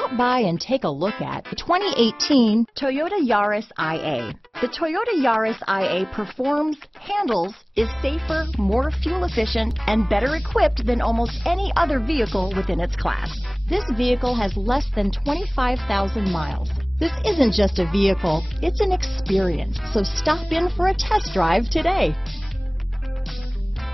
Stop by and take a look at the 2018 Toyota Yaris IA. The Toyota Yaris IA performs, handles, is safer, more fuel efficient, and better equipped than almost any other vehicle within its class. This vehicle has less than 25,000 miles. This isn't just a vehicle, it's an experience, so stop in for a test drive today.